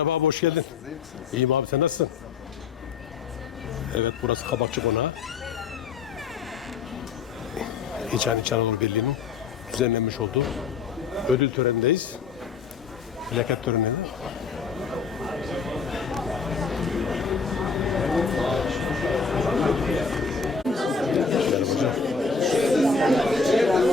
Merhaba abi hoş geldin. İyiyim abi sen nasılsın? Evet burası Kabakçı Konağı. İçhan İç Anadolu Birliği'nin düzenlenmiş olduğu ödül törenindeyiz. Plaket töreninde.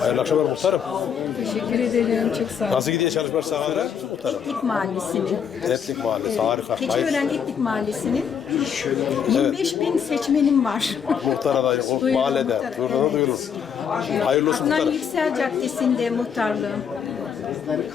Hayırlı akşamlar muhtarım. Teşekkür ederim. Çok sağ olun. Nasıl gidiyor çalışma sahaları muhtarım? Etlik Mahallesi'nin, Etlik Mahallesi harika. Keçiören Etlik Mahallesi'nin 25 bin seçmenim var. Muhtar adayı o mahallede. Buradan da duyurun. Hayırlı olsun Adnan muhtarım. Yüksel Caddesi'nde muhtarlığım.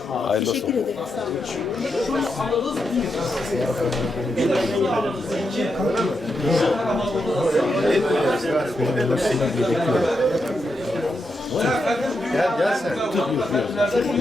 Hayırlı olsun. Teşekkür ederim. Sağ olun. Gel gel sen.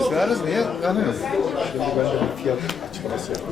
Israrız niye kanıyorsun?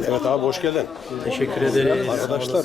Evet abi hoş geldin. Teşekkür ederiz. Arkadaşlar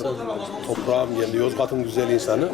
toprağım geldi. Yozgat'ın güzel insanı.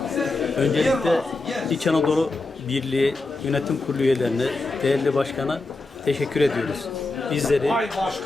Öncelikle İç Anadolu Birliği Yönetim Kurulu üyelerine, değerli başkana teşekkür ediyoruz. Bizleri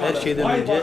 her şeyden önce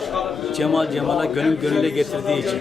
Cemal Cemal'a gönül gönüle getirdiği için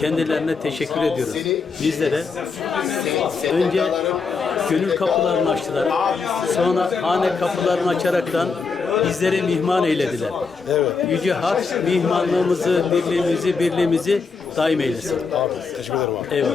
kendilerine teşekkür ediyoruz. Bizlere önce gönül kapılarını açtılar. Sonra hane kapılarını açaraktan bizleri mihman eylediler. Evet. Yüce Hak mihmanlığımızı, birliğimizi, birliğimizi daim eylesin. Abi teşekkür ederim abi. Eyvallah.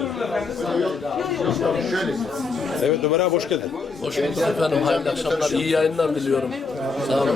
Evet Ömer abi hoş geldin. Hoş bulduk efendim. Hayırlı akşamlar. iyi yayınlar diliyorum. Sağ olun.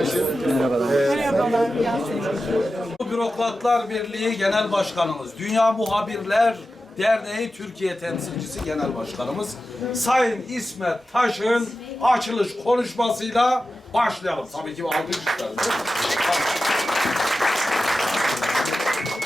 Bürokratlar Birliği Genel Başkanımız, Dünya Muhabirler Derneği Türkiye Temsilcisi Genel Başkanımız Sayın İsmet Taş'ın açılış konuşmasıyla başlayalım. Tabii ki bir alkış isterim.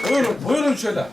Buyurun, buyurun şöyle.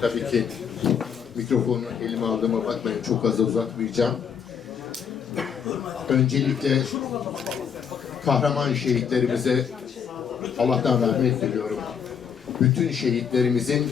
Tabii ki mikrofonu elime aldığıma bakmayın çok fazla uzatmayacağım. Öncelikle kahraman şehitlerimize Allah'tan rahmet diliyorum. Bütün şehitlerimizin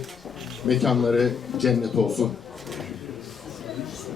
mekanları cennet olsun.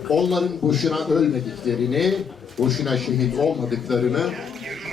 Onların boşuna ölmediklerini, boşuna şehit olmadıklarını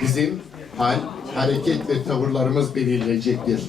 bizim hal, hareket ve tavırlarımız belirleyecektir.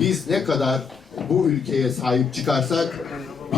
Biz ne kadar bu ülkeye sahip çıkarsak,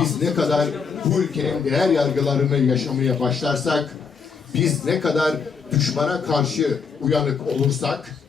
biz ne kadar bu ülkenin değer yargılarını yaşamaya başlarsak, biz ne kadar düşmana karşı uyanık olursak,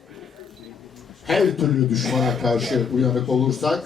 her türlü düşmana karşı uyanık olursak,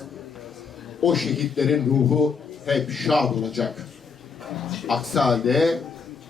o şehitlerin ruhu hep şad olacak. Aksi halde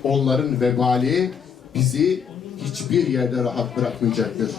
onların vebali bizi hiçbir yerde rahat bırakmayacaktır.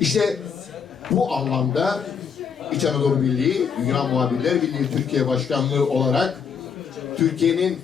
İşte bu anlamda İç Anadolu Birliği, Dünya Muhabirler Birliği Türkiye Başkanlığı olarak Türkiye'nin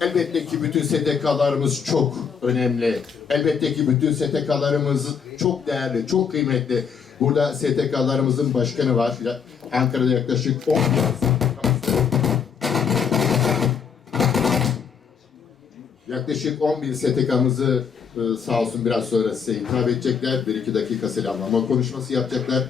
elbette ki bütün STK'larımız çok önemli. Elbette ki bütün STK'larımız çok değerli, çok kıymetli. Burada STK'larımızın başkanı var. Ankara'da yaklaşık 10 yıl. Yaklaşık 10 bin STK'mızı e, sağ olsun biraz sonra size hitap edecekler. Bir iki dakika selamlama konuşması yapacaklar.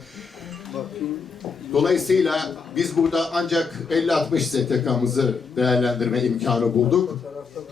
Dolayısıyla biz burada ancak 50-60 STK'mızı değerlendirme imkanı bulduk.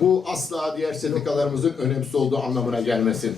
Bu asla diğer STK'larımızın önemsiz olduğu anlamına gelmesin.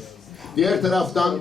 Diğer taraftan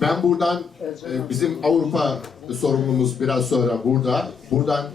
ben buradan e, bizim Avrupa sorumlumuz biraz sonra burada. Buradan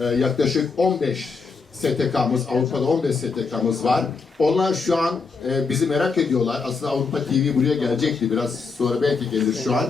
e, yaklaşık 15 STK'mız, Avrupa'da 15 STK'mız var. Onlar şu an e, bizi merak ediyorlar. Aslında Avrupa TV buraya gelecekti. Biraz sonra belki gelir şu an.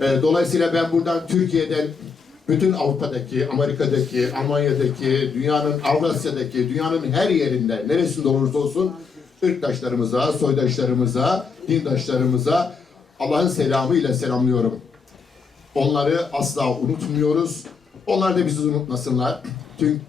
E, Dolayısıyla ben buradan Türkiye'den bütün Avrupa'daki, Amerika'daki, Almanya'daki, dünyanın Avrasya'daki, dünyanın her yerinde, neresinde olursa olsun ırktaşlarımıza, soydaşlarımıza, dindaşlarımıza Allah'ın selamıyla selamlıyorum. Onları asla unutmuyoruz. Onlar da bizi unutmasınlar.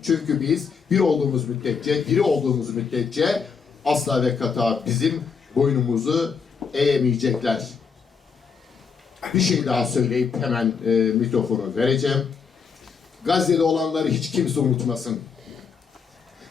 Çünkü biz bir olduğumuz müddetçe, biri olduğumuz müddetçe asla ve kata bizim boynumuzu eğemeyecekler. Bir şey daha söyleyip hemen e, mikrofonu vereceğim. Gazze'de olanları hiç kimse unutmasın.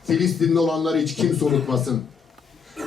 Filistin'de olanları hiç kimse unutmasın.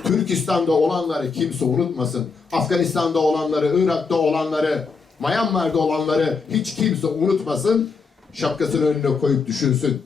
Türkistan'da olanları kimse unutmasın. Afganistan'da olanları, Irak'ta olanları, Myanmar'da olanları hiç kimse unutmasın. Şapkasını önüne koyup düşünsün.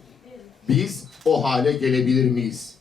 Biz o hale gelebilir miyiz?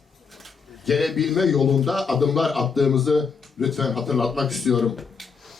Gelebilme yolunda adımlar attığımızı lütfen hatırlatmak istiyorum.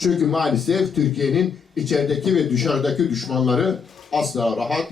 Çünkü maalesef Türkiye'nin içerideki ve dışarıdaki düşmanları asla rahat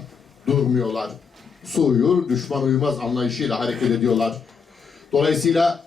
durmuyorlar. Su uyur, düşman uyumaz anlayışıyla hareket ediyorlar. Dolayısıyla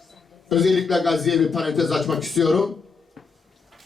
özellikle Gazze'ye bir parantez açmak istiyorum.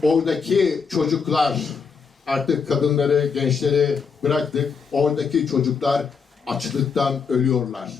Oradaki çocuklar, artık kadınları, gençleri bıraktık. Oradaki çocuklar açlıktan ölüyorlar.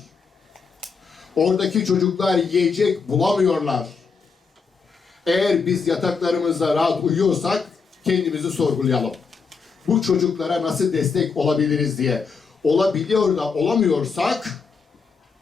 Oradaki çocuklar yiyecek bulamıyorlar. Eğer biz yataklarımızda rahat uyuyorsak kendimizi sorgulayalım. Bu çocuklara nasıl destek olabiliriz diye. Olabiliyor da olamıyorsak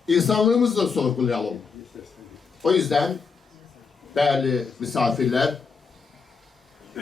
insanlığımızı da sorgulayalım. O yüzden değerli misafirler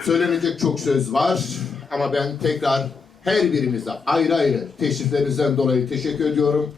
söylenecek çok söz var ama ben tekrar her birinize ayrı ayrı teşriflerinizden dolayı teşekkür ediyorum.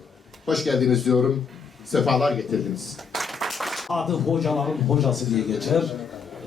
Hoş geldiniz diyorum. Sefalar getirdiniz. Adı hocaların hocası diye geçer.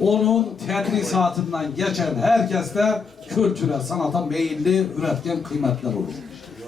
Onun tedrisatından geçen herkes de kültüre, sanata meyilli, üretken kıymetler olur.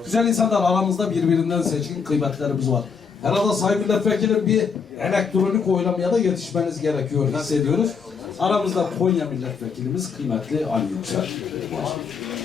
Güzel insanlar aramızda birbirinden seçkin kıymetlerimiz var. Herhalde Sayın Milletvekili bir elektronik oylamaya da yetişmeniz gerekiyor hissediyoruz. Aramızda Konya Milletvekilimiz kıymetli Ali Yüksel.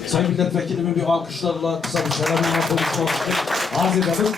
Sayın Milletvekilimi bir alkışlarla kısa bir selamlarla konuşmak için arz edelim.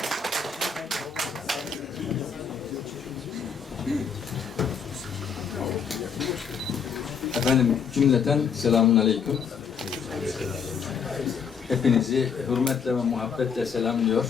Efendim cümleten selamun aleyküm. Hepinizi hürmetle ve muhabbetle selamlıyor.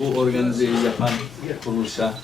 Bu organizeyi yapan kuruluşa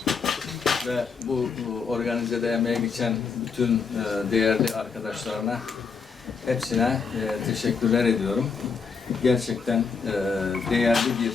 ve bu, organizede emeğe geçen bütün e, değerli arkadaşlarına hepsine e, teşekkürler ediyorum. Gerçekten e, değerli bir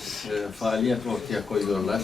faaliyet ortaya koyuyorlar.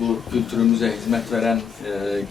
Bu kültürümüze hizmet veren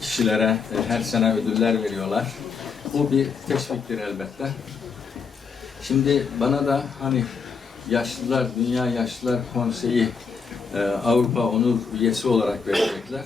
kişilere her sene ödüller veriyorlar. Bu bir teşviktir elbette. Şimdi bana da hani Yaşlılar, Dünya Yaşlılar Konseyi e, Avrupa Onur üyesi olarak verecekler.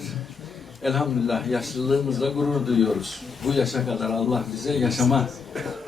Elhamdülillah yaşlılığımızla gurur duyuyoruz. Bu yaşa kadar Allah bize yaşama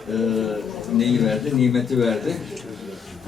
e, neyi verdi, nimeti verdi.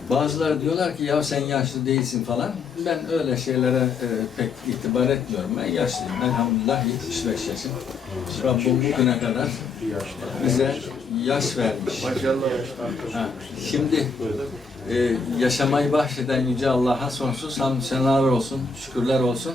Bazıları diyorlar ki ya sen yaşlı değilsin falan. Ben öyle şeylere e, pek itibar etmiyorum. Ben yaşlıyım. Elhamdülillah 75 yaşım. Rabbim bugüne kadar bize yaş vermiş. Ha, şimdi e, yaşamayı bahşeden Yüce Allah'a sonsuz hamdü senalar olsun, şükürler olsun.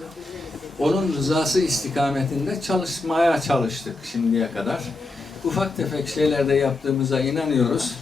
Onun rızası istikametinde çalışmaya çalıştık şimdiye kadar. Ufak tefek şeylerde yaptığımıza inanıyoruz.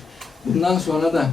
Bundan sonra da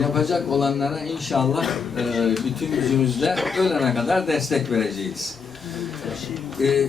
yapacak olanlara inşallah e, bütün gücümüzle ölene kadar destek vereceğiz. E,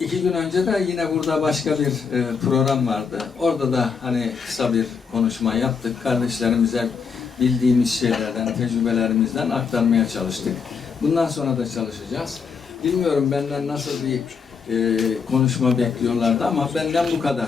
iki gün önce de yine burada başka bir e, program vardı. Orada da hani kısa bir konuşma yaptık. Kardeşlerimize bildiğimiz şeylerden, tecrübelerimizden aktarmaya çalıştık. Bundan sonra da çalışacağız. Bilmiyorum benden nasıl bir e, konuşma bekliyorlardı ama benden bu kadar.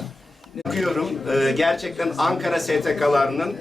Bakıyorum e, gerçekten Ankara STK'larının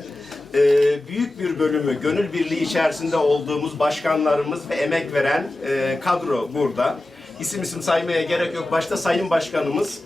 e, büyük bir bölümü gönül birliği içerisinde olduğumuz başkanlarımız ve emek veren e, kadro burada. İsim isim saymaya gerek yok. Başta Sayın Başkanımız.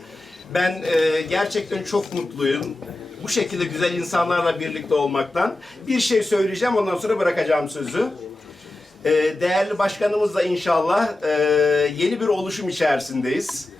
Ben e, gerçekten çok mutluyum. Bu şekilde güzel insanlarla birlikte olmaktan. Bir şey söyleyeceğim ondan sonra bırakacağım sözü. E, değerli başkanımızla inşallah e, yeni bir oluşum içerisindeyiz.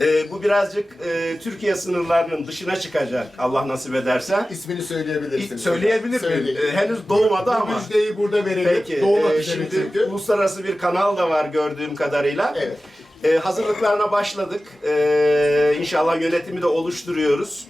Ee, bu birazcık e, Türkiye sınırlarının dışına çıkacak Allah nasip ederse. İsmini söyleyebilirsiniz. Söyleyebilir miyim? Söyleyin. Ee, henüz doğmadı Bu ama. müjdeyi burada verelim. Peki. Doğmak e, şimdi çünkü. uluslararası bir kanal da var gördüğüm kadarıyla. Evet. E, hazırlıklarına başladık. E, inşallah yönetimi de oluşturuyoruz.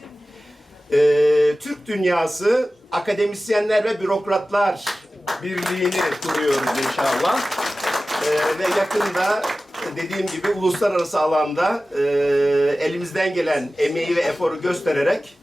E, Türk dünyası akademisyenler ve bürokratlar birliğini kuruyoruz inşallah. E, ve yakında dediğim gibi uluslararası alanda e, elimizden gelen emeği ve eforu göstererek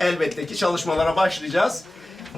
elbette ki çalışmalara başlayacağız.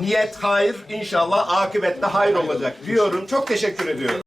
Niyet hayır, inşallah akıbette hayır olacak diyorum. Çok teşekkür ediyorum.